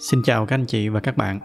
Xin chào các anh chị và các bạn.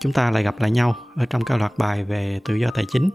Chúng ta lại gặp lại nhau ở trong các loạt bài về tự do tài chính.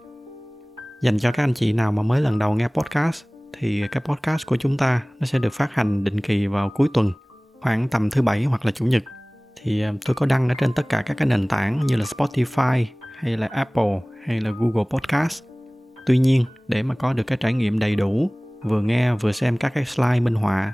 Dành cho các anh chị nào mà mới lần đầu nghe podcast thì cái podcast của chúng ta nó sẽ được phát hành định kỳ vào cuối tuần, khoảng tầm thứ bảy hoặc là chủ nhật. Thì à, tôi có đăng ở trên tất cả các cái nền tảng như là Spotify hay là Apple hay là Google Podcast. Tuy nhiên, để mà có được cái trải nghiệm đầy đủ, vừa nghe vừa xem các cái slide minh họa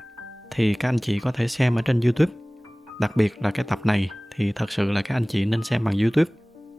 thì các anh chị có thể xem ở trên YouTube đặc biệt là cái tập này thì thật sự là các anh chị nên xem bằng youtube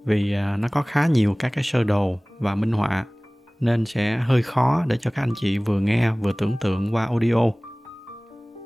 vì à, nó có khá nhiều các cái sơ đồ và minh họa nên sẽ hơi khó để cho các anh chị vừa nghe vừa tưởng tượng qua audio.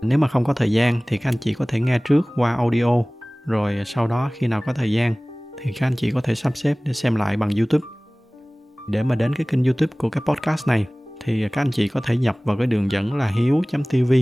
Nếu mà không có thời gian thì các anh chị có thể nghe trước qua audio, rồi sau đó khi nào có thời gian thì các anh chị có thể sắp xếp để xem lại bằng youtube. Để mà đến cái kênh youtube của cái podcast này thì các anh chị có thể nhập vào cái đường dẫn là hiếu.tv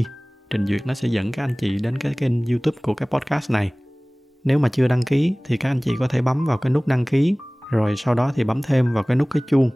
trình duyệt nó sẽ dẫn các anh chị đến cái kênh youtube của cái podcast này. Nếu mà chưa đăng ký thì các anh chị có thể bấm vào cái nút đăng ký, rồi sau đó thì bấm thêm vào cái nút cái chuông.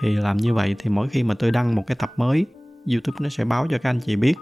Thì làm như vậy thì mỗi khi mà tôi đăng một cái tập mới, youtube nó sẽ báo cho các anh chị biết.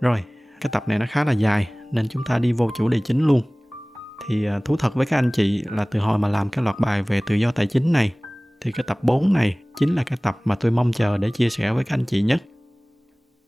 Rồi, cái tập này nó khá là dài nên chúng ta đi vô chủ đề chính luôn. Thì à, thú thật với các anh chị là từ hồi mà làm cái loạt bài về tự do tài chính này, thì cái tập 4 này chính là cái tập mà tôi mong chờ để chia sẻ với các anh chị nhất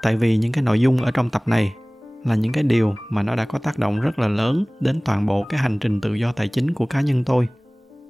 tại vì những cái nội dung ở trong tập này là những cái điều mà nó đã có tác động rất là lớn đến toàn bộ cái hành trình tự do tài chính của cá nhân tôi.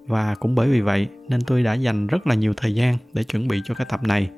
Và cũng bởi vì vậy nên tôi đã dành rất là nhiều thời gian để chuẩn bị cho cái tập này.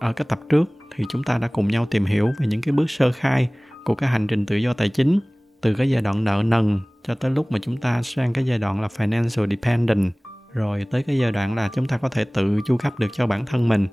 Ở cái tập trước thì chúng ta đã cùng nhau tìm hiểu về những cái bước sơ khai của cái hành trình tự do tài chính, từ cái giai đoạn nợ nần cho tới lúc mà chúng ta sang cái giai đoạn là financial dependent, rồi tới cái giai đoạn là chúng ta có thể tự chu cấp được cho bản thân mình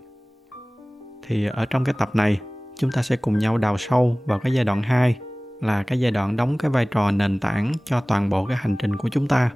thì ở trong cái tập này, chúng ta sẽ cùng nhau đào sâu vào cái giai đoạn 2 là cái giai đoạn đóng cái vai trò nền tảng cho toàn bộ cái hành trình của chúng ta.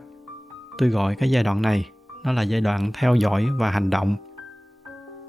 Tôi gọi cái giai đoạn này, nó là giai đoạn theo dõi và hành động.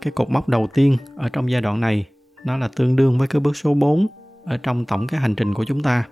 Cái cột mốc đầu tiên ở trong giai đoạn này, nó là tương đương với cái bước số 4 ở trong tổng cái hành trình của chúng ta.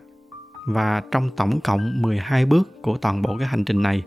Và trong tổng cộng 12 bước của toàn bộ cái hành trình này,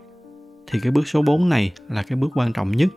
thì cái bước số 4 này là cái bước quan trọng nhất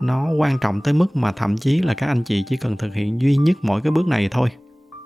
nó quan trọng tới mức mà thậm chí là các anh chị chỉ cần thực hiện duy nhất mỗi cái bước này thôi,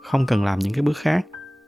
không cần làm những cái bước khác,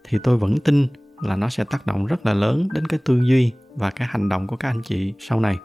thì tôi vẫn tin là nó sẽ tác động rất là lớn đến cái tư duy và cái hành động của các anh chị sau này.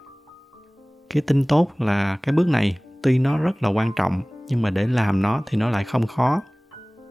Cái tin tốt là cái bước này tuy nó rất là quan trọng, nhưng mà để làm nó thì nó lại không khó.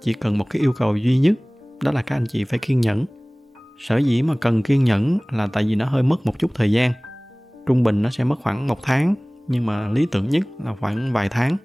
Chỉ cần một cái yêu cầu duy nhất, đó là các anh chị phải kiên nhẫn. Sở dĩ mà cần kiên nhẫn là tại vì nó hơi mất một chút thời gian. Trung bình nó sẽ mất khoảng một tháng nhưng mà lý tưởng nhất là khoảng vài tháng.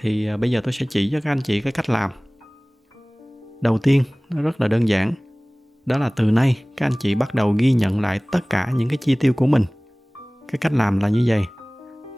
Thì à, bây giờ tôi sẽ chỉ cho các anh chị cái cách làm. Đầu tiên, nó rất là đơn giản. Đó là từ nay, các anh chị bắt đầu ghi nhận lại tất cả những cái chi tiêu của mình. Cái cách làm là như vậy.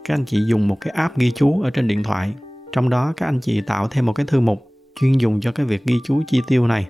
Các anh chị dùng một cái app ghi chú ở trên điện thoại. Trong đó, các anh chị tạo thêm một cái thư mục chuyên dùng cho cái việc ghi chú chi tiêu này.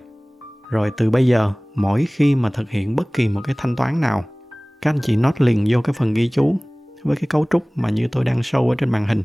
Rồi từ bây giờ, mỗi khi mà thực hiện bất kỳ một cái thanh toán nào, các anh chị nốt liền vô cái phần ghi chú với cái cấu trúc mà như tôi đang show ở trên màn hình.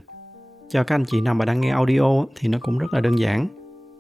Cho các anh chị nào mà đang nghe audio thì nó cũng rất là đơn giản.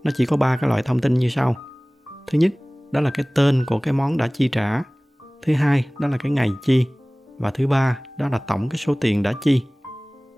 Nó chỉ có ba cái loại thông tin như sau. Thứ nhất, đó là cái tên của cái món đã chi trả. Thứ hai, đó là cái ngày chi. Và thứ ba, đó là tổng cái số tiền đã chi.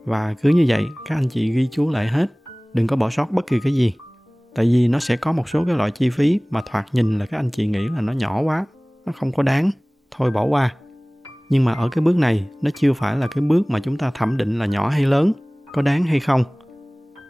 Và cứ như vậy, các anh chị ghi chú lại hết. Đừng có bỏ sót bất kỳ cái gì. Tại vì nó sẽ có một số cái loại chi phí mà thoạt nhìn là các anh chị nghĩ là nó nhỏ quá, nó không có đáng. Thôi bỏ qua nhưng mà ở cái bước này, nó chưa phải là cái bước mà chúng ta thẩm định là nhỏ hay lớn, có đáng hay không.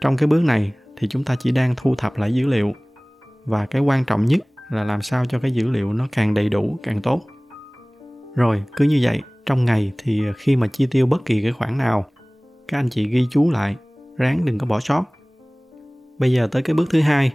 Trong cái bước này thì chúng ta chỉ đang thu thập lại dữ liệu. Và cái quan trọng nhất là làm sao cho cái dữ liệu nó càng đầy đủ, càng tốt. Rồi, cứ như vậy, trong ngày thì khi mà chi tiêu bất kỳ cái khoản nào, các anh chị ghi chú lại, ráng đừng có bỏ sót. Bây giờ tới cái bước thứ hai,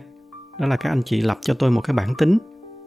đó là các anh chị lập cho tôi một cái bảng tính,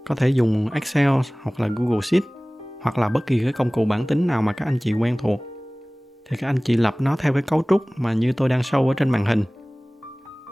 có thể dùng excel hoặc là google sheet hoặc là bất kỳ cái công cụ bản tính nào mà các anh chị quen thuộc, thì các anh chị lập nó theo cái cấu trúc mà như tôi đang show ở trên màn hình.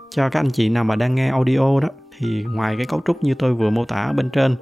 Cho các anh chị nào mà đang nghe audio đó, thì ngoài cái cấu trúc như tôi vừa mô tả ở bên trên,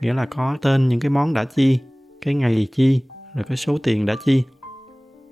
nghĩa là có tên những cái món đã chi, cái ngày chi, rồi cái số tiền đã chi,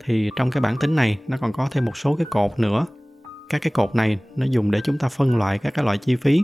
thì trong cái bản tính này nó còn có thêm một số cái cột nữa. Các cái cột này nó dùng để chúng ta phân loại các cái loại chi phí.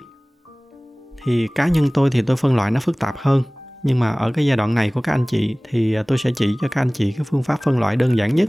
Thì cá nhân tôi thì tôi phân loại nó phức tạp hơn nhưng mà ở cái giai đoạn này của các anh chị thì à, tôi sẽ chỉ cho các anh chị cái phương pháp phân loại đơn giản nhất.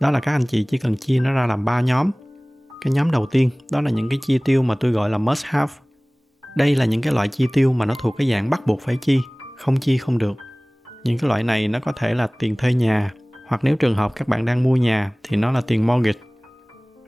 Đó là các anh chị chỉ cần chia nó ra làm ba nhóm. Cái nhóm đầu tiên, đó là những cái chi tiêu mà tôi gọi là must have. Đây là những cái loại chi tiêu mà nó thuộc cái dạng bắt buộc phải chi, không chi không được. Những cái loại này nó có thể là tiền thuê nhà, hoặc nếu trường hợp các bạn đang mua nhà thì nó là tiền mortgage.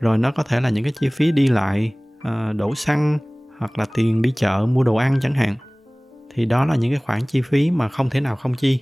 Rồi nó có thể là những cái chi phí đi lại à, đổ xăng, hoặc là tiền đi chợ, mua đồ ăn chẳng hạn thì đó là những cái khoản chi phí mà không thể nào không chi.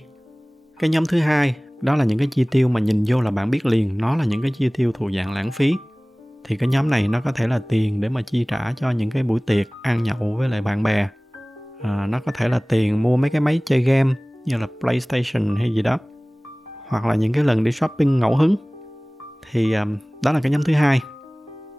Cái nhóm thứ hai đó là những cái chi tiêu mà nhìn vô là bạn biết liền nó là những cái chi tiêu thuộc dạng lãng phí. Thì cái nhóm này nó có thể là tiền để mà chi trả cho những cái buổi tiệc ăn nhậu với lại bạn bè. À, nó có thể là tiền mua mấy cái máy chơi game như là playstation hay gì đó hoặc là những cái lần đi shopping ngẫu hứng. Thì um, đó là cái nhóm thứ hai.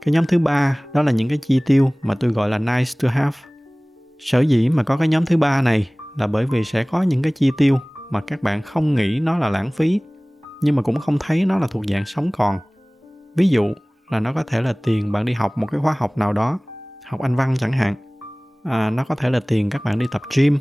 Cái nhóm thứ ba đó là những cái chi tiêu mà tôi gọi là nice to have sở dĩ mà có cái nhóm thứ ba này là bởi vì sẽ có những cái chi tiêu mà các bạn không nghĩ nó là lãng phí nhưng mà cũng không thấy nó là thuộc dạng sống còn. Ví dụ là nó có thể là tiền bạn đi học một cái khóa học nào đó học anh văn chẳng hạn. À, nó có thể là tiền các bạn đi tập gym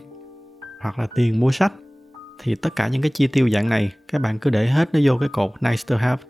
hoặc là tiền mua sách. Thì tất cả những cái chi tiêu dạng này các bạn cứ để hết nó vô cái cột nice to have.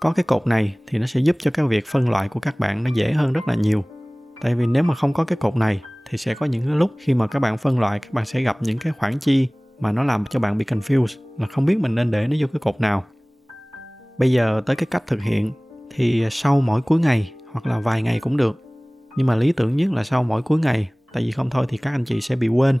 Có cái cột này thì nó sẽ giúp cho cái việc phân loại của các bạn nó dễ hơn rất là nhiều. Tại vì nếu mà không có cái cột này thì sẽ có những cái lúc khi mà các bạn phân loại, các bạn sẽ gặp những cái khoản chi mà nó làm cho bạn bị confused, là không biết mình nên để nó vô cái cột nào. Bây giờ tới cái cách thực hiện, thì sau mỗi cuối ngày, hoặc là vài ngày cũng được. Nhưng mà lý tưởng nhất là sau mỗi cuối ngày, tại vì không thôi thì các anh chị sẽ bị quên.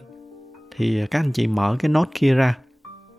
Thì các anh chị mở cái nốt kia ra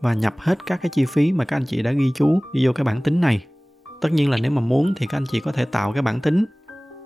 và nhập hết các cái chi phí mà các anh chị đã ghi chú đi vô cái bản tính này. Tất nhiên là nếu mà muốn thì các anh chị có thể tạo cái bản tính,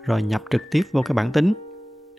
rồi nhập trực tiếp vô cái bản tính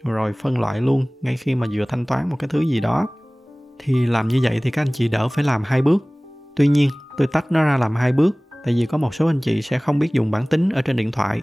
rồi phân loại luôn, ngay khi mà vừa thanh toán một cái thứ gì đó. Thì làm như vậy thì các anh chị đỡ phải làm hai bước. Tuy nhiên, tôi tách nó ra làm hai bước, tại vì có một số anh chị sẽ không biết dùng bản tính ở trên điện thoại.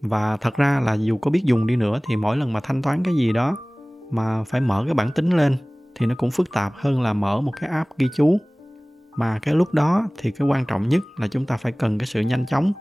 Và thật ra là dù có biết dùng đi nữa thì mỗi lần mà thanh toán cái gì đó mà phải mở cái bản tính lên thì nó cũng phức tạp hơn là mở một cái app ghi chú. Mà cái lúc đó thì cái quan trọng nhất là chúng ta phải cần cái sự nhanh chóng.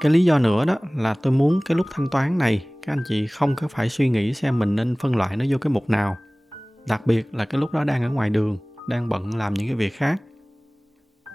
Cái lý do nữa đó là tôi muốn cái lúc thanh toán này các anh chị không có phải suy nghĩ xem mình nên phân loại nó vô cái mục nào. Đặc biệt là cái lúc đó đang ở ngoài đường, đang bận làm những cái việc khác.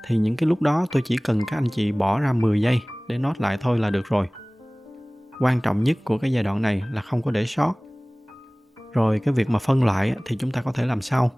Thì những cái lúc đó tôi chỉ cần các anh chị bỏ ra 10 giây để nốt lại thôi là được rồi. Quan trọng nhất của cái giai đoạn này là không có để sót. Rồi cái việc mà phân loại thì chúng ta có thể làm sau.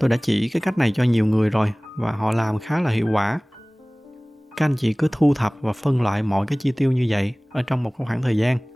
Tôi đã chỉ cái cách này cho nhiều người rồi và họ làm khá là hiệu quả. Các anh chị cứ thu thập và phân loại mọi cái chi tiêu như vậy ở trong một khoảng thời gian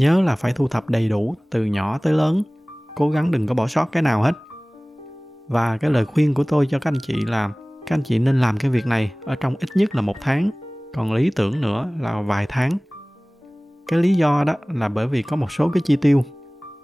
nhớ là phải thu thập đầy đủ từ nhỏ tới lớn. Cố gắng đừng có bỏ sót cái nào hết. Và cái lời khuyên của tôi cho các anh chị là, các anh chị nên làm cái việc này ở trong ít nhất là một tháng. Còn lý tưởng nữa là vài tháng. Cái lý do đó là bởi vì có một số cái chi tiêu,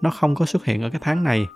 nó không có xuất hiện ở cái tháng này,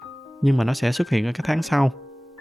nhưng mà nó sẽ xuất hiện ở cái tháng sau.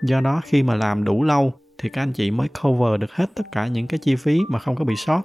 Do đó khi mà làm đủ lâu thì các anh chị mới cover được hết tất cả những cái chi phí mà không có bị sót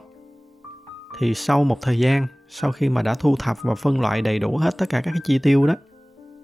thì sau một thời gian, sau khi mà đã thu thập và phân loại đầy đủ hết tất cả các cái chi tiêu đó,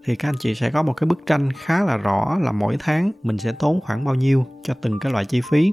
thì các anh chị sẽ có một cái bức tranh khá là rõ là mỗi tháng mình sẽ tốn khoảng bao nhiêu cho từng cái loại chi phí.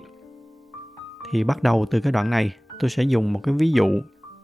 Thì bắt đầu từ cái đoạn này, tôi sẽ dùng một cái ví dụ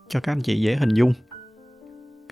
cho các anh chị dễ hình dung.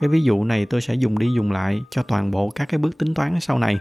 Cái ví dụ này tôi sẽ dùng đi dùng lại cho toàn bộ các cái bước tính toán sau này.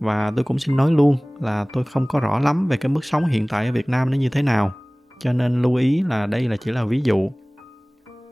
Và tôi cũng xin nói luôn là tôi không có rõ lắm về cái mức sống hiện tại ở Việt Nam nó như thế nào, cho nên lưu ý là đây là chỉ là ví dụ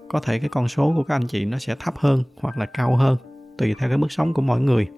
có thể cái con số của các anh chị nó sẽ thấp hơn hoặc là cao hơn tùy theo cái mức sống của mỗi người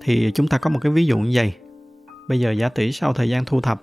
thì chúng ta có một cái ví dụ như vậy bây giờ giả tỷ sau thời gian thu thập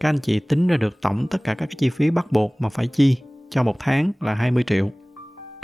các anh chị tính ra được tổng tất cả các cái chi phí bắt buộc mà phải chi cho một tháng là 20 triệu.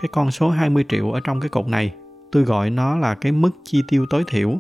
Cái con số 20 triệu ở trong cái cột này, tôi gọi nó là cái mức chi tiêu tối thiểu.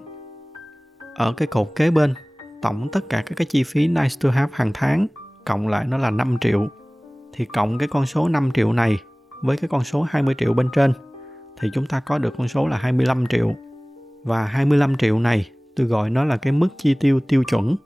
Ở cái cột kế bên, tổng tất cả các cái chi phí nice to have hàng tháng cộng lại nó là 5 triệu. Thì cộng cái con số 5 triệu này với cái con số 20 triệu bên trên thì chúng ta có được con số là 25 triệu. Và 25 triệu này tôi gọi nó là cái mức chi tiêu tiêu chuẩn.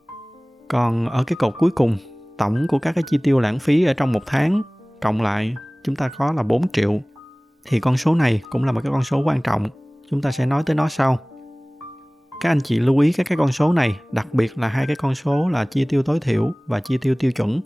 Còn ở cái cột cuối cùng, tổng của các cái chi tiêu lãng phí ở trong một tháng cộng lại chúng ta có là 4 triệu. Thì con số này cũng là một cái con số quan trọng. Chúng ta sẽ nói tới nó sau. Các anh chị lưu ý các cái con số này, đặc biệt là hai cái con số là chi tiêu tối thiểu và chi tiêu tiêu chuẩn.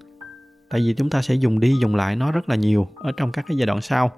Tại vì chúng ta sẽ dùng đi dùng lại nó rất là nhiều ở trong các cái giai đoạn sau.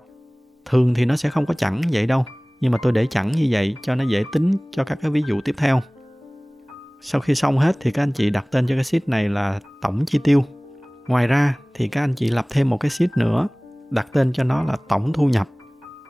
Thường thì nó sẽ không có chẵn vậy đâu, nhưng mà tôi để chẵn như vậy cho nó dễ tính cho các cái ví dụ tiếp theo. Sau khi xong hết thì các anh chị đặt tên cho cái sheet này là tổng chi tiêu. Ngoài ra thì các anh chị lập thêm một cái sheet nữa, đặt tên cho nó là tổng thu nhập,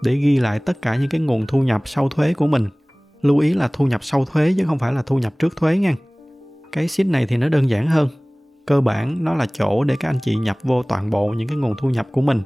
để ghi lại tất cả những cái nguồn thu nhập sau thuế của mình. Lưu ý là thu nhập sau thuế chứ không phải là thu nhập trước thuế nha. Cái sheet này thì nó đơn giản hơn cơ bản nó là chỗ để các anh chị nhập vô toàn bộ những cái nguồn thu nhập của mình.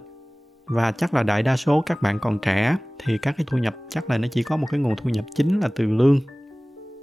Và chắc là đại đa số các bạn còn trẻ thì các cái thu nhập chắc là nó chỉ có một cái nguồn thu nhập chính là từ lương.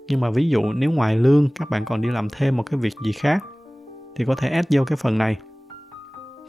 Nhưng mà ví dụ nếu ngoài lương các bạn còn đi làm thêm một cái việc gì khác thì có thể add vô cái phần này.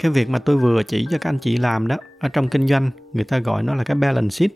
Cái việc mà tôi vừa chỉ cho các anh chị làm đó, ở trong kinh doanh người ta gọi nó là cái balance sheet.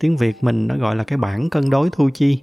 Tiếng việt mình nó gọi là cái bảng cân đối thu chi.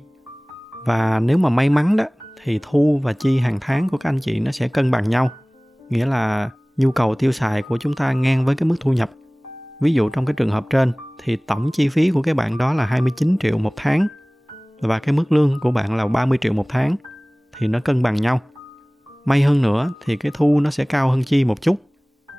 Và nếu mà may mắn đó thì thu và chi hàng tháng của các anh chị nó sẽ cân bằng nhau. Nghĩa là nhu cầu tiêu xài của chúng ta ngang với cái mức thu nhập. Ví dụ trong cái trường hợp trên thì tổng chi phí của cái bạn đó là 29 triệu một tháng và cái mức lương của bạn là 30 triệu một tháng thì nó cân bằng nhau. May hơn nữa thì cái thu nó sẽ cao hơn chi một chút.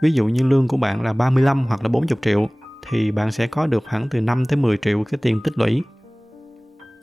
Ví dụ như lương của bạn là 35 hoặc là 40 triệu thì bạn sẽ có được khoảng từ 5 tới 10 triệu cái tiền tích lũy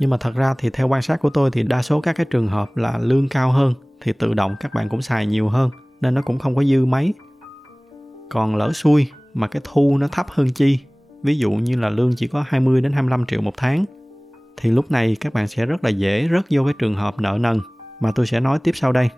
nhưng mà thật ra thì theo quan sát của tôi thì đa số các cái trường hợp là lương cao hơn thì tự động các bạn cũng xài nhiều hơn, nên nó cũng không có dư mấy. Còn lỡ xui mà cái thu nó thấp hơn chi, ví dụ như là lương chỉ có 20 đến 25 triệu một tháng, thì lúc này các bạn sẽ rất là dễ rớt vô cái trường hợp nợ nần mà tôi sẽ nói tiếp sau đây.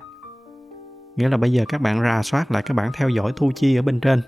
Nghĩa là bây giờ các bạn rà soát lại các bạn theo dõi thu chi ở bên trên.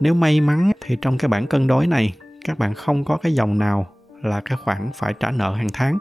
Nếu may mắn thì trong cái bảng cân đối này, các bạn không có cái dòng nào là cái khoản phải trả nợ hàng tháng.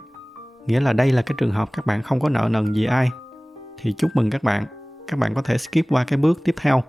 Nghĩa là đây là cái trường hợp các bạn không có nợ nần gì ai. Thì chúc mừng các bạn. Các bạn có thể skip qua cái bước tiếp theo.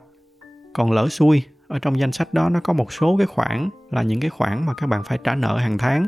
Còn lỡ xui, ở trong danh sách đó nó có một số cái khoản là những cái khoản mà các bạn phải trả nợ hàng tháng.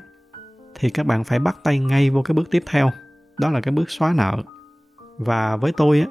Thì các bạn phải bắt tay ngay vô cái bước tiếp theo. Đó là cái bước xóa nợ. Và với tôi á,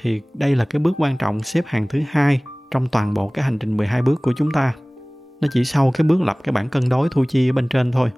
thì đây là cái bước quan trọng xếp hàng thứ hai trong toàn bộ cái hành trình 12 bước của chúng ta. Nó chỉ sau cái bước lập cái bảng cân đối thu chi ở bên trên thôi.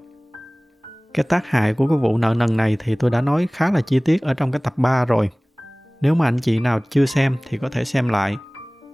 Cái tác hại của cái vụ nợ nần này thì tôi đã nói khá là chi tiết ở trong cái tập 3 rồi. Nếu mà anh chị nào chưa xem thì có thể xem lại.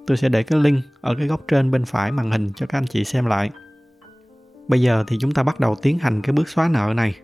Tôi sẽ để cái link ở cái góc trên bên phải màn hình cho các anh chị xem lại. Bây giờ thì chúng ta bắt đầu tiến hành cái bước xóa nợ này.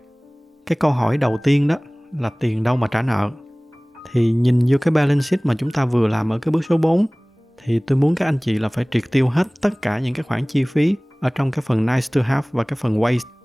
Cái câu hỏi đầu tiên đó là tiền đâu mà trả nợ thì nhìn vô cái balance sheet mà chúng ta vừa làm ở cái bước số 4 thì tôi muốn các anh chị là phải triệt tiêu hết tất cả những cái khoản chi phí ở trong cái phần nice to have và cái phần waste.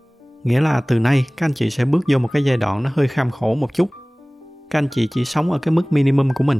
Nghĩa là từ nay, các anh chị sẽ bước vô một cái giai đoạn nó hơi kham khổ một chút. Các anh chị chỉ sống ở cái mức minimum của mình.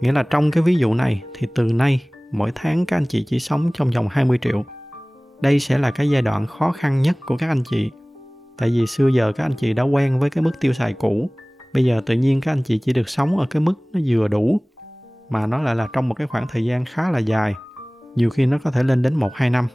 Nghĩa là trong cái ví dụ này, thì từ nay, mỗi tháng các anh chị chỉ sống trong vòng 20 triệu. Đây sẽ là cái giai đoạn khó khăn nhất của các anh chị. Tại vì xưa giờ các anh chị đã quen với cái mức tiêu xài cũ bây giờ tự nhiên các anh chị chỉ được sống ở cái mức nó vừa đủ, mà nó lại là trong một cái khoảng thời gian khá là dài nhiều khi nó có thể lên đến 1-2 năm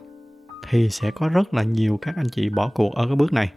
thì sẽ có rất là nhiều các anh chị bỏ cuộc ở cái bước này.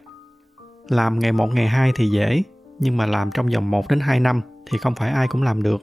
Làm ngày 1 ngày 2 thì dễ, nhưng mà làm trong vòng 1 đến 2 năm thì không phải ai cũng làm được.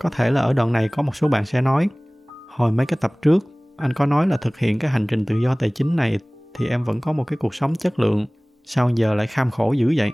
Có thể là ở đoạn này có một số bạn sẽ nói, hồi mấy cái tập trước, anh có nói là thực hiện cái hành trình tự do tài chính này thì em vẫn có một cái cuộc sống chất lượng, sao giờ lại kham khổ dữ vậy?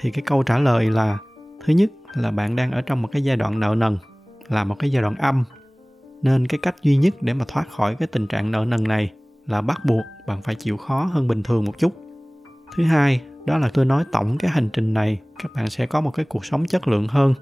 Thì cái câu trả lời là, thứ nhất là bạn đang ở trong một cái giai đoạn nợ nần, là một cái giai đoạn âm nên cái cách duy nhất để mà thoát khỏi cái tình trạng nợ nần này là bắt buộc bạn phải chịu khó hơn bình thường một chút. Thứ hai, đó là tôi nói tổng cái hành trình này, các bạn sẽ có một cái cuộc sống chất lượng hơn.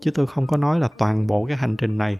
Chứ tôi không có nói là toàn bộ cái hành trình này.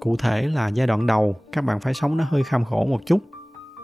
Cụ thể là giai đoạn đầu, các bạn phải sống nó hơi kham khổ một chút.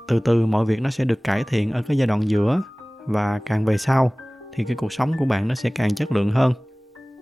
Từ từ mọi việc nó sẽ được cải thiện ở cái giai đoạn giữa. Và càng về sau, thì cái cuộc sống của bạn nó sẽ càng chất lượng hơn.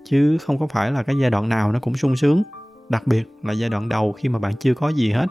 Chứ không có phải là cái giai đoạn nào nó cũng sung sướng đặc biệt là giai đoạn đầu khi mà bạn chưa có gì hết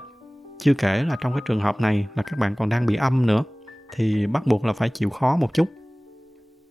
chưa kể là trong cái trường hợp này là các bạn còn đang bị âm nữa thì bắt buộc là phải chịu khó một chút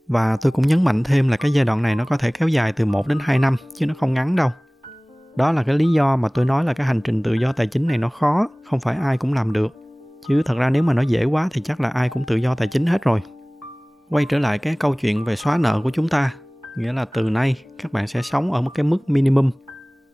và tôi cũng nhấn mạnh thêm là cái giai đoạn này nó có thể kéo dài từ 1 đến 2 năm chứ nó không ngắn đâu. Đó là cái lý do mà tôi nói là cái hành trình tự do tài chính này nó khó, không phải ai cũng làm được. Chứ thật ra nếu mà nó dễ quá thì chắc là ai cũng tự do tài chính hết rồi quay trở lại cái câu chuyện về xóa nợ của chúng ta nghĩa là từ nay các bạn sẽ sống ở một cái mức minimum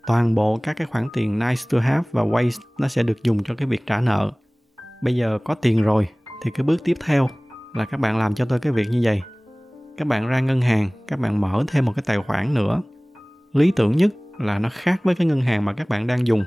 toàn bộ các cái khoản tiền nice to have và waste nó sẽ được dùng cho cái việc trả nợ bây giờ có tiền rồi thì cái bước tiếp theo là các bạn làm cho tôi cái việc như vậy các bạn ra ngân hàng các bạn mở thêm một cái tài khoản nữa lý tưởng nhất là nó khác với cái ngân hàng mà các bạn đang dùng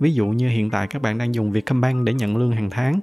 ví dụ như hiện tại các bạn đang dùng Vietcombank để nhận lương hàng tháng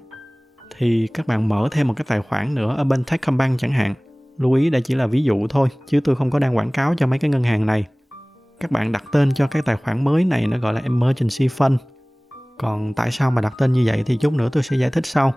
thì các bạn mở thêm một cái tài khoản nữa ở bên Techcombank chẳng hạn. Lưu ý đây chỉ là ví dụ thôi, chứ tôi không có đang quảng cáo cho mấy cái ngân hàng này. Các bạn đặt tên cho cái tài khoản mới này nó gọi là Emergency Fund. Còn tại sao mà đặt tên như vậy thì chút nữa tôi sẽ giải thích sau.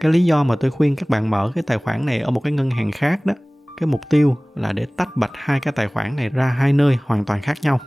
cái lý do mà tôi khuyên các bạn mở cái tài khoản này ở một cái ngân hàng khác đó, cái mục tiêu là để tách bạch hai cái tài khoản này ra hai nơi hoàn toàn khác nhau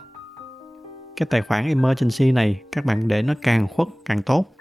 cái tài khoản emergency này các bạn để nó càng khuất, càng tốt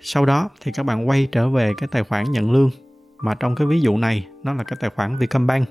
sau đó thì các bạn quay trở về cái tài khoản nhận lương, mà trong cái ví dụ này nó là cái tài khoản Vietcombank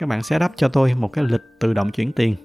các bạn sẽ up cho tôi một cái lịch tự động chuyển tiền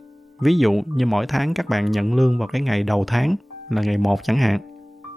ví dụ như mỗi tháng các bạn nhận lương vào cái ngày đầu tháng, là ngày 1 chẳng hạn,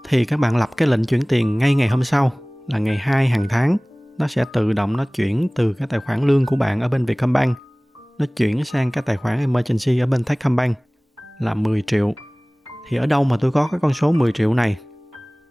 thì các bạn lập cái lệnh chuyển tiền ngay ngày hôm sau, là ngày 2 hàng tháng nó sẽ tự động nó chuyển từ cái tài khoản lương của bạn ở bên Vietcombank nó chuyển sang cái tài khoản emergency ở bên Techcombank, là 10 triệu. Thì ở đâu mà tôi có cái con số 10 triệu này?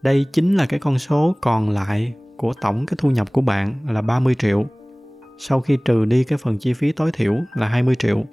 Đây chính là cái con số còn lại của tổng cái thu nhập của bạn là 30 triệu. Sau khi trừ đi cái phần chi phí tối thiểu là 20 triệu.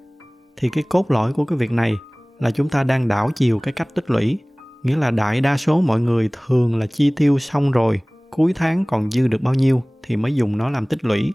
Thì cái cốt lõi của cái việc này là chúng ta đang đảo chiều cái cách tích lũy. Nghĩa là đại đa số mọi người thường là chi tiêu xong rồi, cuối tháng còn dư được bao nhiêu thì mới dùng nó làm tích lũy.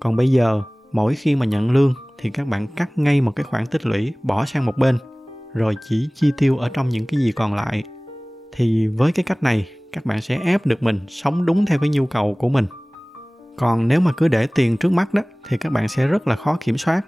Còn bây giờ, mỗi khi mà nhận lương thì các bạn cắt ngay một cái khoản tích lũy bỏ sang một bên rồi chỉ chi tiêu ở trong những cái gì còn lại thì với cái cách này các bạn sẽ ép được mình sống đúng theo cái nhu cầu của mình còn nếu mà cứ để tiền trước mắt đó, thì các bạn sẽ rất là khó kiểm soát.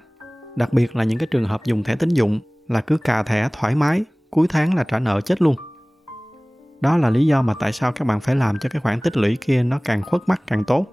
Đặc biệt là những cái trường hợp dùng thẻ tín dụng là cứ cà thẻ thoải mái, cuối tháng là trả nợ chết luôn. Đó là lý do mà tại sao các bạn phải làm cho cái khoản tích lũy kia nó càng khuất mắt càng tốt.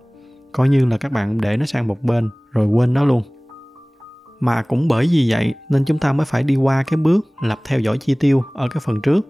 Coi như là các bạn để nó sang một bên rồi quên nó luôn. Mà cũng bởi vì vậy nên chúng ta mới phải đi qua cái bước lập theo dõi chi tiêu ở cái phần trước.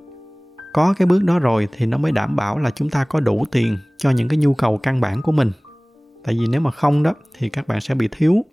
Có cái bước đó rồi thì nó mới đảm bảo là chúng ta có đủ tiền cho những cái nhu cầu căn bản của mình tại vì nếu mà không đó thì các bạn sẽ bị thiếu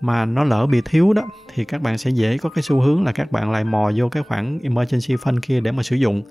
mà nó lỡ bị thiếu đó thì các bạn sẽ dễ có cái xu hướng là các bạn lại mò vô cái khoản emergency fund kia để mà sử dụng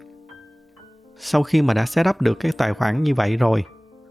sau khi mà đã set up được cái tài khoản như vậy rồi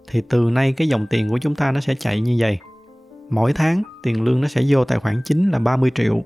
thì từ nay cái dòng tiền của chúng ta nó sẽ chạy như vậy mỗi tháng tiền lương nó sẽ vô tài khoản chính là 30 triệu.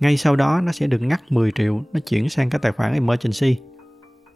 Ngay sau đó nó sẽ được ngắt 10 triệu, nó chuyển sang cái tài khoản emergency.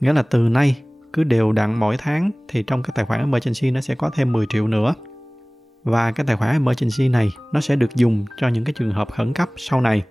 Nghĩa là từ nay cứ đều đặn mỗi tháng thì trong cái tài khoản emergency nó sẽ có thêm 10 triệu nữa. Và cái tài khoản emergency này, nó sẽ được dùng cho những cái trường hợp khẩn cấp sau này.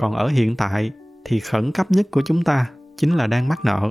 Còn ở hiện tại, thì khẩn cấp nhất của chúng ta chính là đang mắc nợ.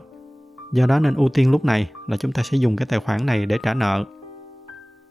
Do đó nên ưu tiên lúc này là chúng ta sẽ dùng cái tài khoản này để trả nợ.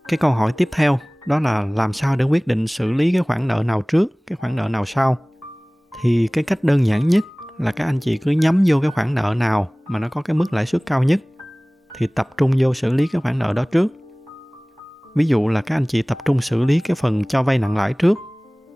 Cái câu hỏi tiếp theo, đó là làm sao để quyết định xử lý cái khoản nợ nào trước, cái khoản nợ nào sau thì cái cách đơn giản nhất là các anh chị cứ nhắm vô cái khoản nợ nào mà nó có cái mức lãi suất cao nhất, thì tập trung vô xử lý cái khoản nợ đó trước ví dụ là các anh chị tập trung xử lý cái phần cho vay nặng lãi trước,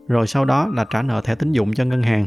rồi sau đó là trả nợ thẻ tín dụng cho ngân hàng.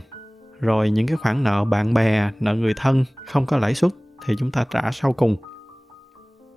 Rồi những cái khoản nợ bạn bè, nợ người thân không có lãi suất thì chúng ta trả sau cùng.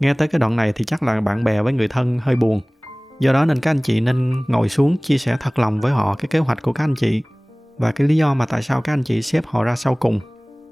Nghe tới cái đoạn này thì chắc là bạn bè với người thân hơi buồn. Do đó nên các anh chị nên ngồi xuống chia sẻ thật lòng với họ cái kế hoạch của các anh chị và cái lý do mà tại sao các anh chị xếp họ ra sau cùng.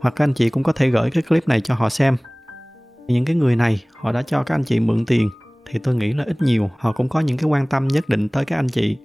Hoặc các anh chị cũng có thể gửi cái clip này cho họ xem. Những cái người này, họ đã cho các anh chị mượn tiền thì tôi nghĩ là ít nhiều, họ cũng có những cái quan tâm nhất định tới các anh chị.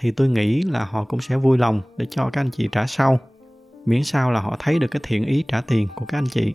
Thì tôi nghĩ là họ cũng sẽ vui lòng để cho các anh chị trả sau. Miễn sao là họ thấy được cái thiện ý trả tiền của các anh chị.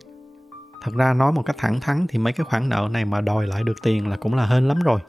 Thật ra nói một cách thẳng thắn thì mấy cái khoản nợ này mà đòi lại được tiền là cũng là hên lắm rồi.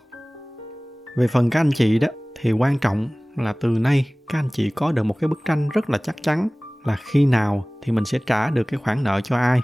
Về phần các anh chị đó, thì quan trọng là từ nay các anh chị có được một cái bức tranh rất là chắc chắn là khi nào thì mình sẽ trả được cái khoản nợ cho ai.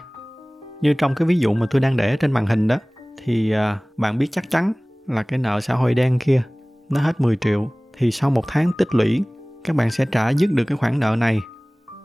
Như trong cái ví dụ mà tôi đang để trên màn hình đó thì à, bạn biết chắc chắn là cái nợ xã hội đen kia nó hết 10 triệu thì sau một tháng tích lũy các bạn sẽ trả dứt được cái khoản nợ này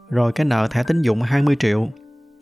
rồi cái nợ thẻ tín dụng 20 triệu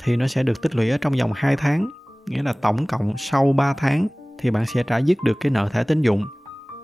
thì nó sẽ được tích lũy ở trong vòng 2 tháng nghĩa là tổng cộng sau 3 tháng thì bạn sẽ trả dứt được cái nợ thẻ tín dụng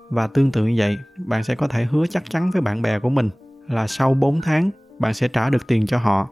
và tương tự như vậy, bạn sẽ có thể hứa chắc chắn với bạn bè của mình là sau 4 tháng bạn sẽ trả được tiền cho họ.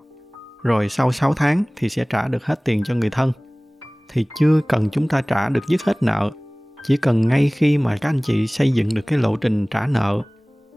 Rồi sau 6 tháng thì sẽ trả được hết tiền cho người thân. Thì chưa cần chúng ta trả được dứt hết nợ. Chỉ cần ngay khi mà các anh chị xây dựng được cái lộ trình trả nợ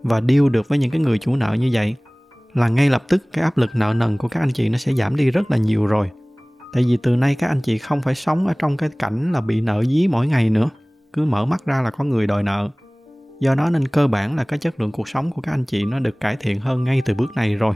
và deal được với những cái người chủ nợ như vậy, là ngay lập tức cái áp lực nợ nần của các anh chị nó sẽ giảm đi rất là nhiều rồi. Tại vì từ nay các anh chị không phải sống ở trong cái cảnh là bị nợ dí mỗi ngày nữa. Cứ mở mắt ra là có người đòi nợ do đó nên cơ bản là cái chất lượng cuộc sống của các anh chị nó được cải thiện hơn ngay từ bước này rồi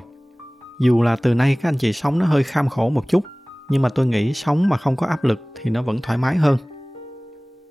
dù là từ nay các anh chị sống nó hơi kham khổ một chút nhưng mà tôi nghĩ sống mà không có áp lực thì nó vẫn thoải mái hơn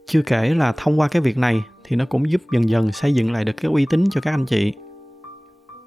chưa kể là thông qua cái việc này thì nó cũng giúp dần dần xây dựng lại được cái uy tín cho các anh chị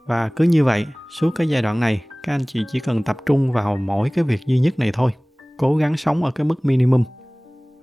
và cứ như vậy suốt cái giai đoạn này các anh chị chỉ cần tập trung vào mỗi cái việc duy nhất này thôi cố gắng sống ở cái mức minimum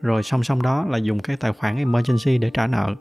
rồi song song đó là dùng cái tài khoản emergency để trả nợ.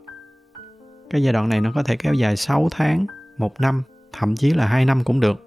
Cái giai đoạn này nó có thể kéo dài 6 tháng, 1 năm, thậm chí là 2 năm cũng được.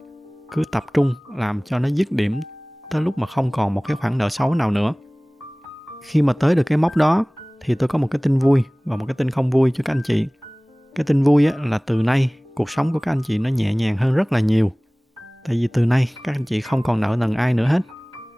Cứ tập trung làm cho nó dứt điểm tới lúc mà không còn một cái khoản nợ xấu nào nữa. Khi mà tới được cái mốc đó thì tôi có một cái tin vui và một cái tin không vui cho các anh chị. Cái tin vui á, là từ nay cuộc sống của các anh chị nó nhẹ nhàng hơn rất là nhiều. Tại vì từ nay các anh chị không còn nợ nần ai nữa hết.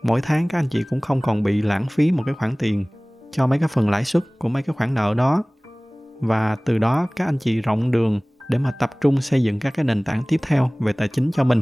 Mỗi tháng các anh chị cũng không còn bị lãng phí một cái khoản tiền cho mấy cái phần lãi suất của mấy cái khoản nợ đó và từ đó các anh chị rộng đường để mà tập trung xây dựng các cái nền tảng tiếp theo về tài chính cho mình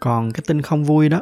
còn cái tin không vui đó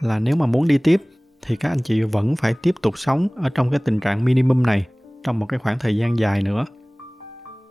là nếu mà muốn đi tiếp thì các anh chị vẫn phải tiếp tục sống ở trong cái tình trạng minimum này trong một cái khoảng thời gian dài nữa.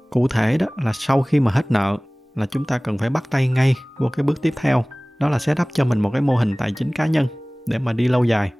Cụ thể đó là sau khi mà hết nợ là chúng ta cần phải bắt tay ngay vô cái bước tiếp theo, đó là set up cho mình một cái mô hình tài chính cá nhân để mà đi lâu dài.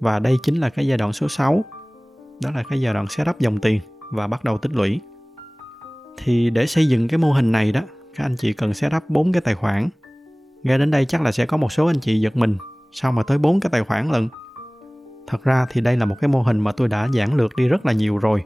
Và đây chính là cái giai đoạn số 6 đó là cái giai đoạn setup dòng tiền và bắt đầu tích lũy. Thì để xây dựng cái mô hình này đó, các anh chị cần setup bốn cái tài khoản. Nghe đến đây chắc là sẽ có một số anh chị giật mình sao mà tới bốn cái tài khoản lận. thật ra thì đây là một cái mô hình mà tôi đã giảng lược đi rất là nhiều rồi.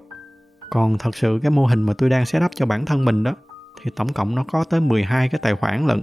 Còn thật sự cái mô hình mà tôi đang setup cho bản thân mình đó, thì tổng cộng nó có tới 12 cái tài khoản lận.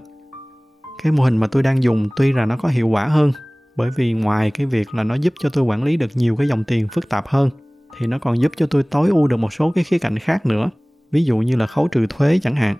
Cái mô hình mà tôi đang dùng tuy là nó có hiệu quả hơn, bởi vì ngoài cái việc là nó giúp cho tôi quản lý được nhiều cái dòng tiền phức tạp hơn, thì nó còn giúp cho tôi tối ưu được một số cái khía cạnh khác nữa, ví dụ như là khấu trừ thuế chẳng hạn,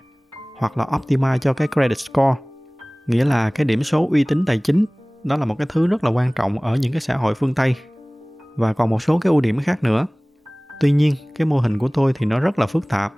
hoặc là optimize cho cái credit score, nghĩa là cái điểm số uy tín tài chính đó là một cái thứ rất là quan trọng ở những cái xã hội phương tây. Và còn một số cái ưu điểm khác nữa. Tuy nhiên, cái mô hình của tôi thì nó rất là phức tạp.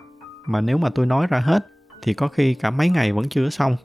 Mà nếu mà tôi nói ra hết, thì có khi cả mấy ngày vẫn chưa xong.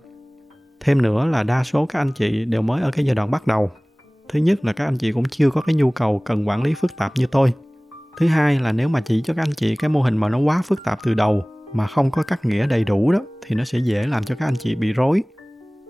Thêm nữa là đa số các anh chị đều mới ở cái giai đoạn bắt đầu. Thứ nhất là các anh chị cũng chưa có cái nhu cầu cần quản lý phức tạp như tôi. Thứ hai là nếu mà chỉ cho các anh chị cái mô hình mà nó quá phức tạp từ đầu, mà không có cắt nghĩa đầy đủ đó, thì nó sẽ dễ làm cho các anh chị bị rối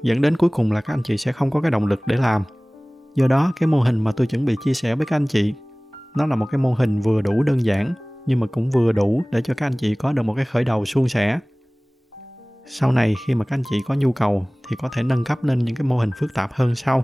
dẫn đến cuối cùng là các anh chị sẽ không có cái động lực để làm. Do đó, cái mô hình mà tôi chuẩn bị chia sẻ với các anh chị, nó là một cái mô hình vừa đủ đơn giản, nhưng mà cũng vừa đủ để cho các anh chị có được một cái khởi đầu suôn sẻ. Sau này, khi mà các anh chị có nhu cầu, thì có thể nâng cấp lên những cái mô hình phức tạp hơn sau.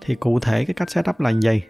Thì cụ thể cái cách setup là gì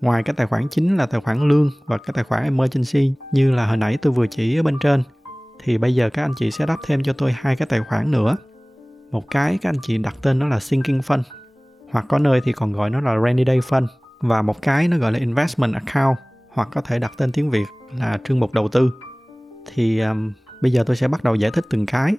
ngoài cái tài khoản chính là tài khoản lương và cái tài khoản emergency như là hồi nãy tôi vừa chỉ ở bên trên, thì bây giờ các anh chị sẽ đắp thêm cho tôi hai cái tài khoản nữa một cái các anh chị đặt tên nó là sinking fund hoặc có nơi thì còn gọi nó là rainy day fund và một cái nó gọi là investment account hoặc có thể đặt tên tiếng việt là trương mục đầu tư. Thì um, bây giờ tôi sẽ bắt đầu giải thích từng cái.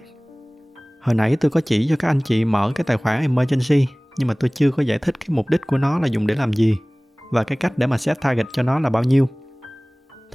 Hồi nãy tôi có chỉ cho các anh chị mở cái tài khoản emergency nhưng mà tôi chưa có giải thích cái mục đích của nó là dùng để làm gì và cái cách để mà set target cho nó là bao nhiêu.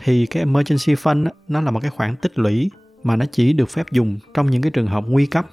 Thì cái emergency fund nó là một cái khoản tích lũy mà nó chỉ được phép dùng trong những cái trường hợp nguy cấp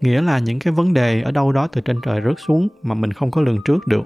nghĩa là những cái vấn đề ở đâu đó từ trên trời rớt xuống mà mình không có lường trước được.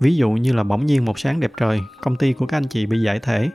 Ví dụ như là bỗng nhiên một sáng đẹp trời, công ty của các anh chị bị giải thể.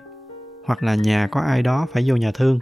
Hoặc là nhà có ai đó phải vô nhà thương.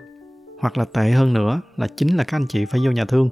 Hoặc là tệ hơn nữa là chính là các anh chị phải vô nhà thương,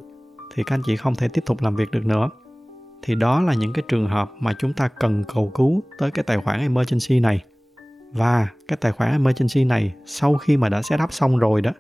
thì các anh chị không thể tiếp tục làm việc được nữa. Thì đó là những cái trường hợp mà chúng ta cần cầu cứu tới cái tài khoản emergency này. Và cái tài khoản emergency này sau khi mà đã set up xong rồi đó,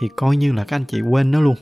thì coi như là các anh chị quên nó luôn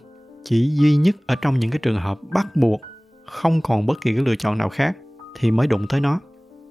chỉ duy nhất ở trong những cái trường hợp bắt buộc không còn bất kỳ cái lựa chọn nào khác thì mới đụng tới nó.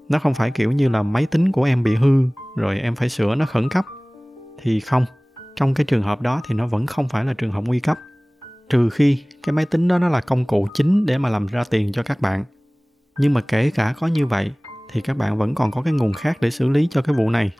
Nó không phải kiểu như là máy tính của em bị hư rồi em phải sửa nó khẩn cấp. Thì không, trong cái trường hợp đó thì nó vẫn không phải là trường hợp nguy cấp. Trừ khi cái máy tính đó nó là công cụ chính để mà làm ra tiền cho các bạn. Nhưng mà kể cả có như vậy thì các bạn vẫn còn có cái nguồn khác để xử lý cho cái vụ này.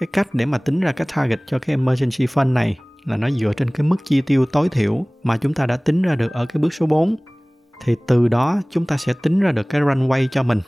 Cái cách để mà tính ra cái target cho cái emergency fund này là nó dựa trên cái mức chi tiêu tối thiểu mà chúng ta đã tính ra được ở cái bước số 4 thì từ đó chúng ta sẽ tính ra được cái runway cho mình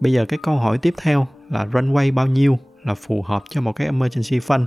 bây giờ cái câu hỏi tiếp theo là runway bao nhiêu là phù hợp cho một cái emergency fund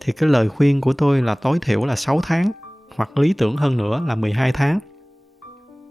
thì cái lời khuyên của tôi là tối thiểu là 6 tháng, hoặc lý tưởng hơn nữa là 12 tháng.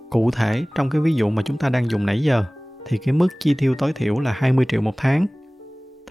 Cụ thể, trong cái ví dụ mà chúng ta đang dùng nãy giờ, thì cái mức chi tiêu tối thiểu là 20 triệu một tháng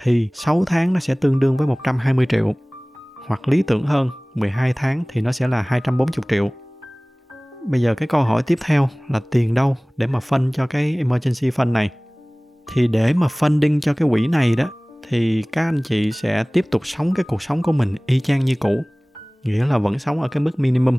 thì 6 tháng nó sẽ tương đương với 120 triệu. Hoặc lý tưởng hơn, 12 tháng thì nó sẽ là 240 triệu. Bây giờ cái câu hỏi tiếp theo là tiền đâu để mà phân cho cái emergency fund này? Thì để mà funding cho cái quỹ này đó thì các anh chị sẽ tiếp tục sống cái cuộc sống của mình y chang như cũ nghĩa là vẫn sống ở cái mức minimum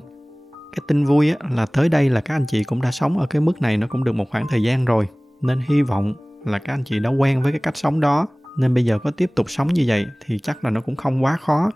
cái tin vui á, là tới đây là các anh chị cũng đã sống ở cái mức này nó cũng được một khoảng thời gian rồi nên hy vọng là các anh chị đã quen với cái cách sống đó nên bây giờ có tiếp tục sống như vậy thì chắc là nó cũng không quá khó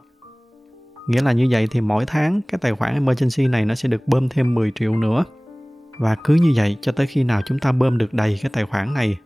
nghĩa là như vậy thì mỗi tháng cái tài khoản emergency này nó sẽ được bơm thêm 10 triệu nữa và cứ như vậy cho tới khi nào chúng ta bơm được đầy cái tài khoản này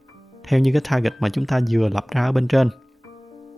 theo như cái target mà chúng ta vừa lập ra ở bên trên.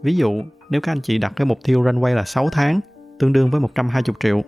Ví dụ, nếu các anh chị đặt cái mục tiêu runway là 6 tháng, tương đương với 120 triệu,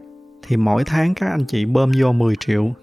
thì mỗi tháng các anh chị bơm vô 10 triệu,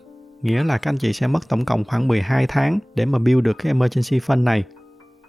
nghĩa là các anh chị sẽ mất tổng cộng khoảng 12 tháng để mà build được cái emergency fund này.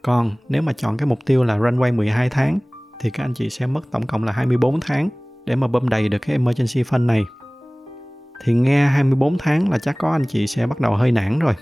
Còn nếu mà chọn cái mục tiêu là runway 12 tháng, thì các anh chị sẽ mất tổng cộng là 24 tháng để mà bơm đầy được cái emergency fund này. Thì nghe 24 tháng là chắc có anh chị sẽ bắt đầu hơi nản rồi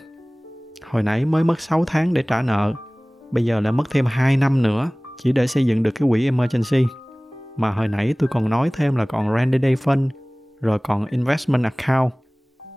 hồi nãy mới mất 6 tháng để trả nợ, bây giờ lại mất thêm 2 năm nữa chỉ để xây dựng được cái quỹ emergency. Mà hồi nãy tôi còn nói thêm là còn rainy day fund, rồi còn investment account.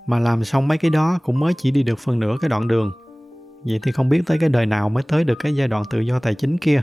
Mà làm xong mấy cái đó cũng mới chỉ đi được phần nửa cái đoạn đường. Vậy thì không biết tới cái đời nào mới tới được cái giai đoạn tự do tài chính kia.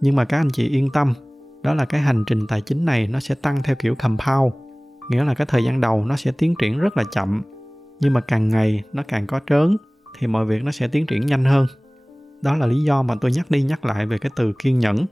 Nhưng mà các anh chị yên tâm, đó là cái hành trình tài chính này nó sẽ tăng theo kiểu compound, nghĩa là cái thời gian đầu nó sẽ tiến triển rất là chậm nhưng mà càng ngày nó càng có trớn thì mọi việc nó sẽ tiến triển nhanh hơn. Đó là lý do mà tôi nhắc đi nhắc lại về cái từ kiên nhẫn.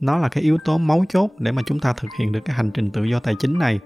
Nó là cái yếu tố mấu chốt để mà chúng ta thực hiện được cái hành trình tự do tài chính này.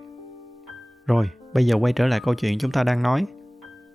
Rồi bây giờ quay trở lại câu chuyện chúng ta đang nói.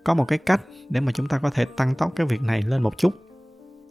Có một cái cách để mà chúng ta có thể tăng tốc cái việc này lên một chút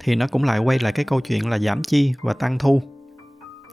thì nó cũng lại quay lại cái câu chuyện là giảm chi và tăng thu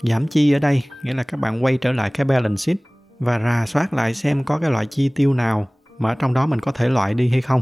giảm chi ở đây, nghĩa là các bạn quay trở lại cái balance sheet và rà soát lại xem có cái loại chi tiêu nào mà ở trong đó mình có thể loại đi hay không.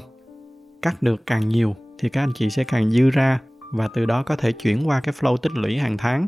Cắt được càng nhiều thì các anh chị sẽ càng dư ra và từ đó có thể chuyển qua cái flow tích lũy hàng tháng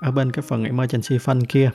ở bên cái phần emergency fund kia.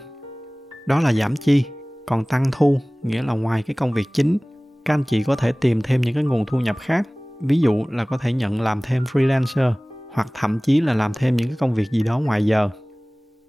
Đó là giảm chi, còn tăng thu, nghĩa là ngoài cái công việc chính, các anh chị có thể tìm thêm những cái nguồn thu nhập khác, ví dụ là có thể nhận làm thêm freelancer hoặc thậm chí là làm thêm những cái công việc gì đó ngoài giờ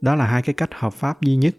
đó là hai cái cách hợp pháp duy nhất.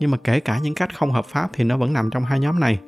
Nhưng mà kể cả những cách không hợp pháp thì nó vẫn nằm trong hai nhóm này.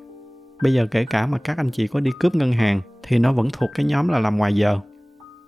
Bây giờ kể cả mà các anh chị có đi cướp ngân hàng thì nó vẫn thuộc cái nhóm là làm ngoài giờ.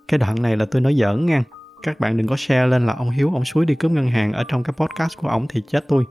Cái đoạn này là tôi nói giỡn nha. Các bạn đừng có share lên là ông hiếu, ông suối đi cướp ngân hàng ở trong cái podcast của ông thì chết tôi.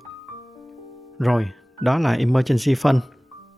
Rồi, đó là emergency fund.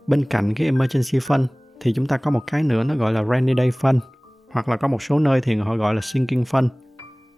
Bên cạnh cái emergency fund thì chúng ta có một cái nữa nó gọi là rainy day fund, hoặc là có một số nơi thì họ gọi là sinking fund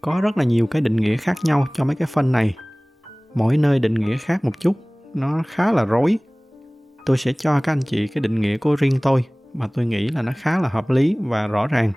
có rất là nhiều cái định nghĩa khác nhau cho mấy cái phân này. Mỗi nơi định nghĩa khác một chút nó khá là rối. Tôi sẽ cho các anh chị cái định nghĩa của riêng tôi mà tôi nghĩ là nó khá là hợp lý và rõ ràng.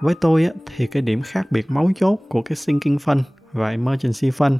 Với tôi á, thì cái điểm khác biệt mấu chốt của cái sinking fund và emergency fund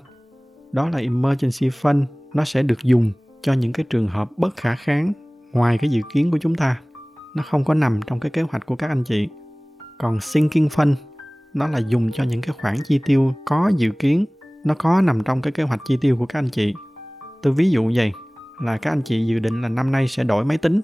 đó là emergency fund nó sẽ được dùng cho những cái trường hợp bất khả kháng ngoài cái dự kiến của chúng ta. Nó không có nằm trong cái kế hoạch của các anh chị. Còn sinking fund nó là dùng cho những cái khoản chi tiêu có dự kiến. Nó có nằm trong cái kế hoạch chi tiêu của các anh chị. Tôi ví dụ vậy, là các anh chị dự định là năm nay sẽ đổi máy tính,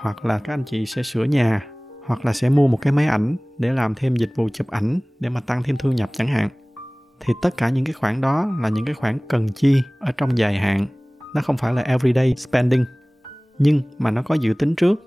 hoặc là các anh chị sẽ sửa nhà, hoặc là sẽ mua một cái máy ảnh để làm thêm dịch vụ chụp ảnh để mà tăng thêm thu nhập chẳng hạn. Thì tất cả những cái khoản đó là những cái khoản cần chi ở trong dài hạn. Nó không phải là everyday spending. Nhưng mà nó có dự tính trước.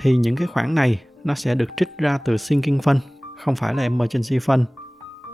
Thì những cái khoản này nó sẽ được trích ra từ sinking fund không phải là emergency fund.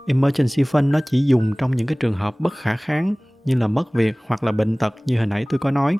Emergency fund nó chỉ dùng trong những cái trường hợp bất khả kháng như là mất việc hoặc là bệnh tật như hồi nãy tôi có nói.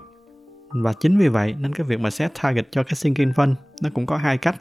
Và chính vì vậy nên cái việc mà set target cho cái sinking fund nó cũng có hai cách.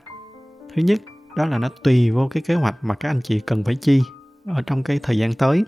Thứ nhất, đó là nó tùy vô cái kế hoạch mà các anh chị cần phải chi ở trong cái thời gian tới.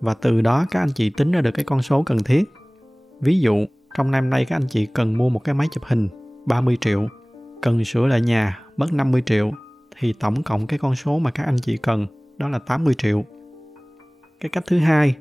Và từ đó các anh chị tính ra được cái con số cần thiết. Ví dụ, trong năm nay các anh chị cần mua một cái máy chụp hình 30 triệu, cần sửa lại nhà mất 50 triệu thì tổng cộng cái con số mà các anh chị cần, đó là 80 triệu cái cách thứ hai,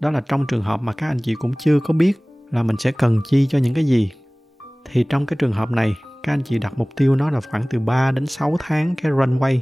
đó là trong trường hợp mà các anh chị cũng chưa có biết là mình sẽ cần chi cho những cái gì thì trong cái trường hợp này, các anh chị đặt mục tiêu nó là khoảng từ 3 đến 6 tháng cái runway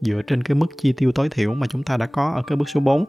dựa trên cái mức chi tiêu tối thiểu mà chúng ta đã có ở cái bước số 4.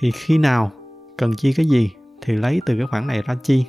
Thì khi nào cần chi cái gì thì lấy từ cái khoản này ra chi.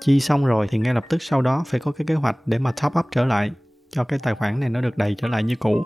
Chi xong rồi thì ngay lập tức sau đó phải có cái kế hoạch để mà top up trở lại cho cái tài khoản này nó được đầy trở lại như cũ.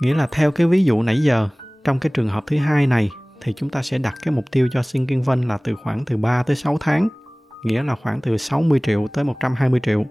Nghĩa là theo cái ví dụ nãy giờ, trong cái trường hợp thứ hai này thì chúng ta sẽ đặt cái mục tiêu cho sinking fund là từ khoảng từ 3 tới 6 tháng, nghĩa là khoảng từ 60 triệu tới 120 triệu.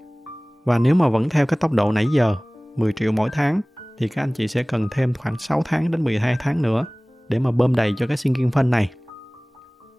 Và nếu mà vẫn theo cái tốc độ nãy giờ, 10 triệu mỗi tháng, thì các anh chị sẽ cần thêm khoảng 6 tháng đến 12 tháng nữa để mà bơm đầy cho cái sinking fund này.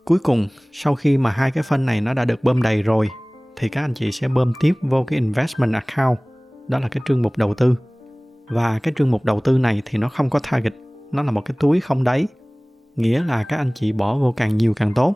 Cuối cùng, sau khi mà hai cái fund này nó đã được bơm đầy rồi, thì các anh chị sẽ bơm tiếp vô cái investment account, đó là cái trương mục đầu tư. Và cái trương mục đầu tư này thì nó không có target, nó là một cái túi không đáy. Nghĩa là các anh chị bỏ vô càng nhiều càng tốt.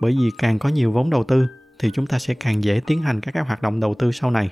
Bởi vì càng có nhiều vốn đầu tư thì chúng ta sẽ càng dễ tiến hành các cái hoạt động đầu tư sau này.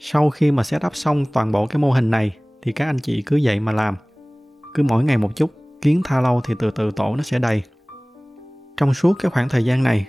Sau khi mà setup xong toàn bộ cái mô hình này thì các anh chị cứ vậy mà làm. Cứ mỗi ngày một chút, kiến tha lâu thì từ từ tổ nó sẽ đầy. Trong suốt cái khoảng thời gian này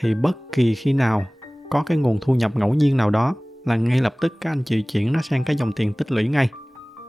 thì bất kỳ khi nào có cái nguồn thu nhập ngẫu nhiên nào đó là ngay lập tức các anh chị chuyển nó sang cái dòng tiền tích lũy ngay.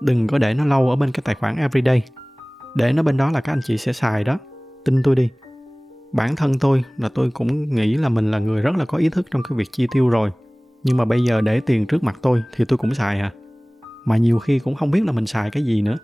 Đừng có để nó lâu ở bên cái tài khoản everyday để nó bên đó là các anh chị sẽ xài đó. Tin tôi đi. Bản thân tôi là tôi cũng nghĩ là mình là người rất là có ý thức trong cái việc chi tiêu rồi. Nhưng mà bây giờ để tiền trước mặt tôi thì tôi cũng xài à. Mà nhiều khi cũng không biết là mình xài cái gì nữa.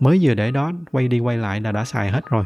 Mới vừa để đó, quay đi quay lại là đã xài hết rồi.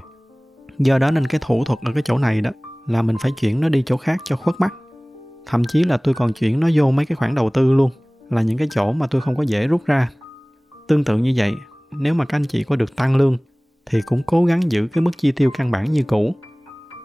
Do đó nên cái thủ thuật ở cái chỗ này đó là mình phải chuyển nó đi chỗ khác cho khuất mắt thậm chí là tôi còn chuyển nó vô mấy cái khoản đầu tư luôn, là những cái chỗ mà tôi không có dễ rút ra. Tương tự như vậy, nếu mà các anh chị có được tăng lương thì cũng cố gắng giữ cái mức chi tiêu căn bản như cũ.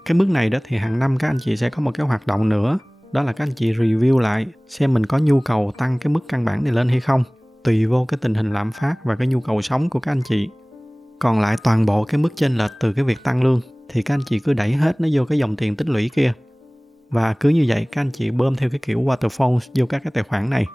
Cái mức này đó thì hàng năm các anh chị sẽ có một cái hoạt động nữa, đó là các anh chị review lại xem mình có nhu cầu tăng cái mức căn bản này lên hay không, tùy vô cái tình hình lạm phát và cái nhu cầu sống của các anh chị. Còn lại toàn bộ cái mức chênh lệch từ cái việc tăng lương thì các anh chị cứ đẩy hết nó vô cái dòng tiền tích lũy kia và cứ như vậy, các anh chị bơm theo cái kiểu waterfall vô các cái tài khoản này.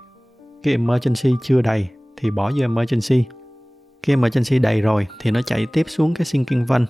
Cái emergency chưa đầy thì bỏ vô emergency. Cái emergency đầy rồi thì nó chạy tiếp xuống cái sinking fund.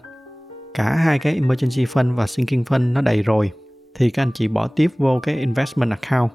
Cả hai cái emergency fund và sinking fund nó đầy rồi thì các anh chị bỏ tiếp vô cái investment account.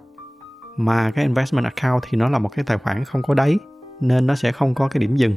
Mà cái investment account thì nó là một cái tài khoản không có đáy, nên nó sẽ không có cái điểm dừng.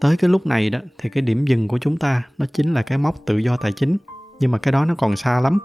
Tới cái lúc này đó, thì cái điểm dừng của chúng ta nó chính là cái mốc tự do tài chính. Nhưng mà cái đó nó còn xa lắm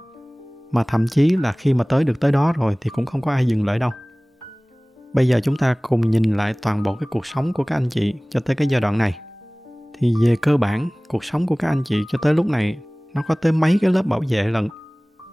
mà thậm chí là khi mà tới được tới đó rồi thì cũng không có ai dừng lại đâu. Bây giờ chúng ta cùng nhìn lại toàn bộ cái cuộc sống của các anh chị cho tới cái giai đoạn này. Thì về cơ bản, cuộc sống của các anh chị cho tới lúc này, nó có tới mấy cái lớp bảo vệ lần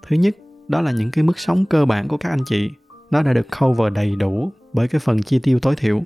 thứ nhất, đó là những cái mức sống cơ bản của các anh chị, nó đã được cover đầy đủ bởi cái phần chi tiêu tối thiểu.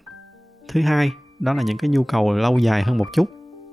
Thứ hai, đó là những cái nhu cầu lâu dài hơn một chút,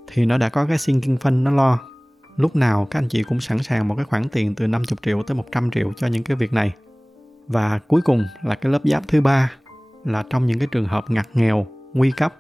thì nó đã có cái sinking fund nó lo lúc nào các anh chị cũng sẵn sàng một cái khoản tiền từ 50 triệu tới 100 triệu cho những cái việc này. Và cuối cùng là cái lớp giáp thứ ba là trong những cái trường hợp ngặt nghèo, nguy cấp,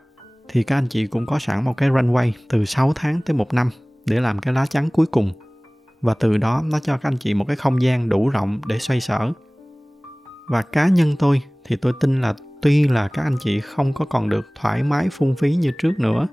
thì các anh chị cũng có sẵn một cái runway từ 6 tháng tới một năm để làm cái lá chắn cuối cùng. Và từ đó nó cho các anh chị một cái không gian đủ rộng để xoay sở. Và cá nhân tôi thì tôi tin là tuy là các anh chị không có còn được thoải mái phung phí như trước nữa,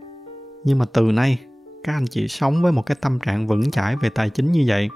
nhưng mà từ nay các anh chị sống với một cái tâm trạng vững chãi về tài chính như vậy,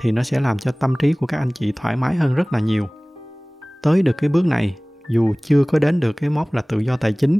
thì nó sẽ làm cho tâm trí của các anh chị thoải mái hơn rất là nhiều. Tới được cái bước này, dù chưa có đến được cái mốc là tự do tài chính,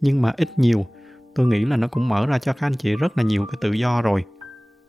nhưng mà ít nhiều, tôi nghĩ là nó cũng mở ra cho các anh chị rất là nhiều cái tự do rồi.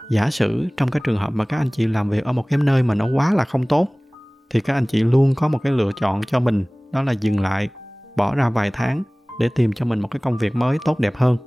Giả sử trong cái trường hợp mà các anh chị làm việc ở một cái nơi mà nó quá là không tốt, thì các anh chị luôn có một cái lựa chọn cho mình, đó là dừng lại, bỏ ra vài tháng để tìm cho mình một cái công việc mới tốt đẹp hơn.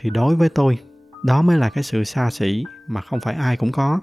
Thì đối với tôi đó mới là cái sự xa xỉ mà không phải ai cũng có.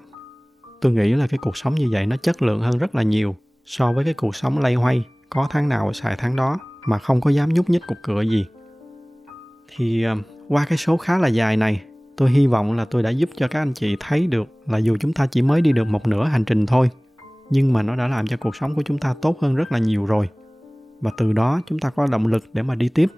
Tôi nghĩ là cái cuộc sống như vậy nó chất lượng hơn rất là nhiều so với cái cuộc sống lay hoay có tháng nào xài tháng đó mà không có dám nhúc nhích cục cửa gì. Thì ờ, qua cái số khá là dài này, tôi hy vọng là tôi đã giúp cho các anh chị thấy được là dù chúng ta chỉ mới đi được một nửa hành trình thôi, nhưng mà nó đã làm cho cuộc sống của chúng ta tốt hơn rất là nhiều rồi. Và từ đó chúng ta có động lực để mà đi tiếp.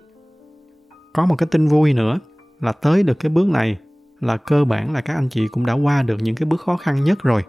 Có một cái tin vui nữa là tới được cái bước này là cơ bản là các anh chị cũng đã qua được những cái bước khó khăn nhất rồi.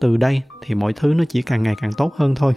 Từ đây thì mọi thứ nó chỉ càng ngày càng tốt hơn thôi.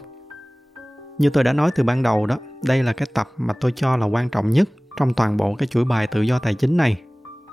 Như tôi đã nói từ ban đầu đó, đây là cái tập mà tôi cho là quan trọng nhất trong toàn bộ cái chuỗi bài tự do tài chính này,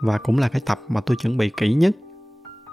và cũng là cái tập mà tôi chuẩn bị kỹ nhất.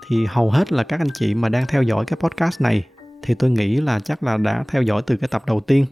Thì hầu hết là các anh chị mà đang theo dõi cái podcast này thì tôi nghĩ là chắc là đã theo dõi từ cái tập đầu tiên.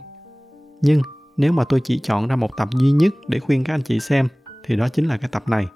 Nhưng nếu mà tôi chỉ chọn ra một tập duy nhất để khuyên các anh chị xem, thì đó chính là cái tập này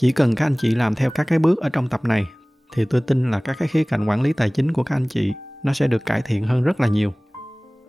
chỉ cần các anh chị làm theo các cái bước ở trong tập này, thì tôi tin là các cái khía cạnh quản lý tài chính của các anh chị nó sẽ được cải thiện hơn rất là nhiều.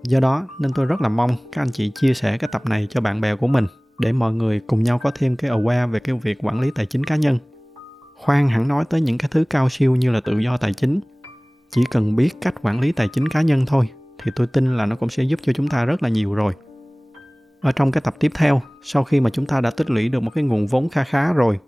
Do đó nên tôi rất là mong các anh chị chia sẻ cái tập này cho bạn bè của mình để mọi người cùng nhau có thêm cái aware về cái việc quản lý tài chính cá nhân. Khoan hẳn nói tới những cái thứ cao siêu như là tự do tài chính. Chỉ cần biết cách quản lý tài chính cá nhân thôi, thì tôi tin là nó cũng sẽ giúp cho chúng ta rất là nhiều rồi. Ở trong cái tập tiếp theo, sau khi mà chúng ta đã tích lũy được một cái nguồn vốn kha khá rồi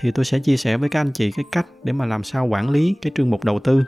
thì tôi sẽ chia sẻ với các anh chị cái cách để mà làm sao quản lý cái chương mục đầu tư.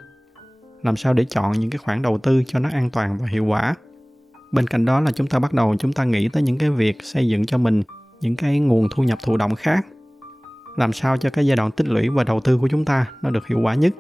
Làm sao để chọn những cái khoản đầu tư cho nó an toàn và hiệu quả. Bên cạnh đó là chúng ta bắt đầu chúng ta nghĩ tới những cái việc xây dựng cho mình những cái nguồn thu nhập thụ động khác. Làm sao cho cái giai đoạn tích lũy và đầu tư của chúng ta nó được hiệu quả nhất.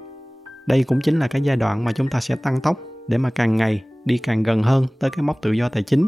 Đây cũng chính là cái giai đoạn mà chúng ta sẽ tăng tốc để mà càng ngày đi càng gần hơn tới cái mốc tự do tài chính.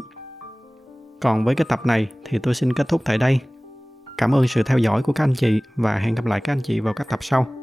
Còn với cái tập này thì tôi xin kết thúc tại đây. Cảm ơn sự theo dõi của các anh chị và hẹn gặp lại các anh chị vào các tập sau.